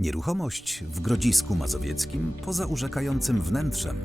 Nieruchomość w Grodzisku Mazowieckim, poza urzekającym wnętrzem,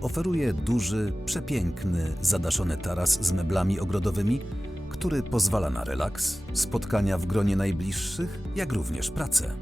oferuje duży, przepiękny, zadaszony taras z meblami ogrodowymi, który pozwala na relaks, spotkania w gronie najbliższych, jak również pracę.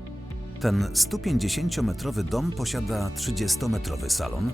Ten 150-metrowy dom posiada 30-metrowy salon,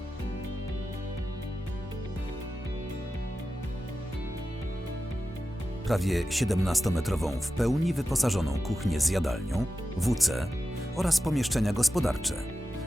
prawie 17-metrową w pełni wyposażoną kuchnię z jadalnią, WC oraz pomieszczenia gospodarcze,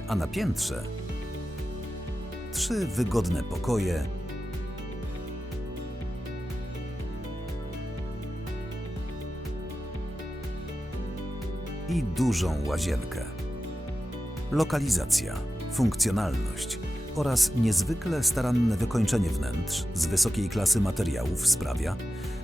a na piętrze trzy wygodne pokoje, i dużą łazienkę. Lokalizacja, funkcjonalność oraz niezwykle staranne wykończenie wnętrz z wysokiej klasy materiałów sprawia,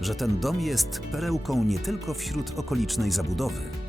że ten dom jest perełką nie tylko wśród okolicznej zabudowy.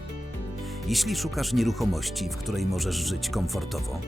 Jeśli szukasz nieruchomości, w której możesz żyć komfortowo,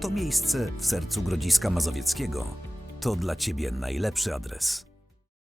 to miejsce w sercu Grodziska Mazowieckiego to dla Ciebie najlepszy adres.